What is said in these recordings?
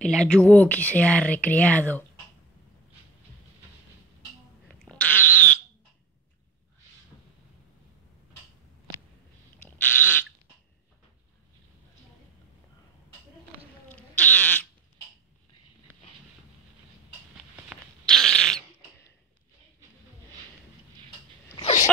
El Ayuwoki se ha recreado.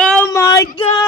Oh my god!